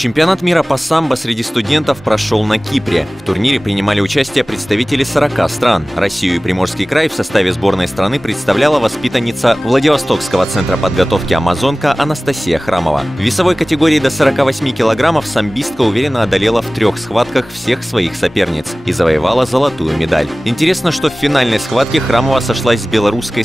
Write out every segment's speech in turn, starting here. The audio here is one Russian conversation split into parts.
Чемпионат мира по самбо среди студентов прошел на Кипре. В турнире принимали участие представители 40 стран. Россию и Приморский край в составе сборной страны представляла воспитанница Владивостокского центра подготовки «Амазонка» Анастасия Храмова. В весовой категории до 48 килограммов самбистка уверенно одолела в трех схватках всех своих соперниц и завоевала золотую медаль. Интересно, что в финальной схватке Храмова сошлась с белорусской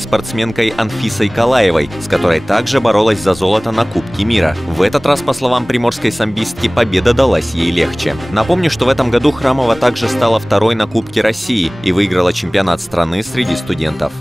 спортсменкой Анфисой Калаевой, с которой также боролась за золото на Кубке мира. В этот раз, по словам приморской самбистки, финалистке победа далась ей легче. Напомню, что в этом году Храмова также стала второй на Кубке России и выиграла чемпионат страны среди студентов.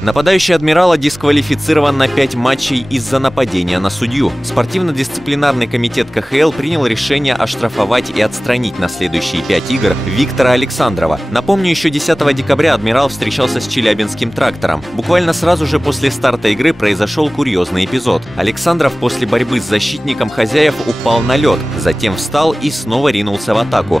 Нападающий адмирала дисквалифицирован на 5 матчей из-за нападения на судью. Спортивно-дисциплинарный комитет КХЛ принял решение оштрафовать и отстранить на следующие 5 игр Виктора Александрова. Напомню, еще 10 декабря адмирал встречался с Челябинским трактором. Буквально сразу же после старта игры произошел курьезный эпизод. Александров после борьбы с защитником хозяев упал на лед, затем встал и снова ринулся в атаку.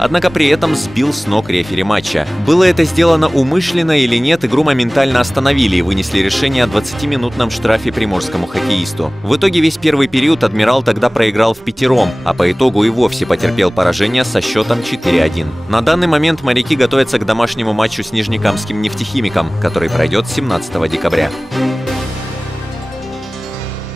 Однако при этом сбил с ног рефери матча. Было это сделано умышленно или нет, игру моментально остановили и вынесли решение о 20-минутном штрафе приморскому хоккеисту. В итоге весь первый период «Адмирал» тогда проиграл в пятером, а по итогу и вовсе потерпел поражение со счетом 4-1. На данный момент моряки готовятся к домашнему матчу с Нижнекамским нефтехимиком, который пройдет 17 декабря.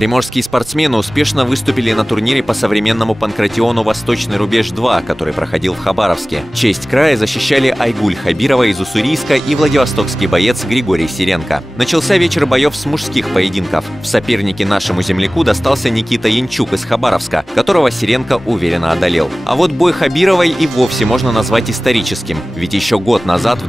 Приморские спортсмены успешно выступили на турнире по современному панкратиону «Восточный рубеж-2», который проходил в Хабаровске. Честь края защищали Айгуль Хабирова из Уссурийска и владивостокский боец Григорий Сиренко. Начался вечер боев с мужских поединков. В сопернике нашему земляку достался Никита Янчук из Хабаровска, которого Сиренко уверенно одолел. А вот бой Хабировой и вовсе можно назвать историческим, ведь еще год назад в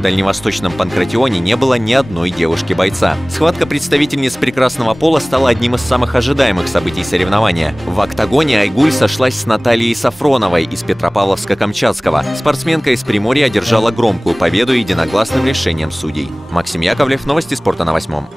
дальневосточном панкратионе не было ни одной девушки-бойца. Схватка представительниц прекрасного пола стала одним из самых ожидаемых событий соревнования. В октагоне Айгуль сошлась с Натальей Сафроновой из Петропавловска-Камчатского. Спортсменка из Приморья одержала громкую победу единогласным решением судей. Максим Яковлев, новости спорта на восьмом.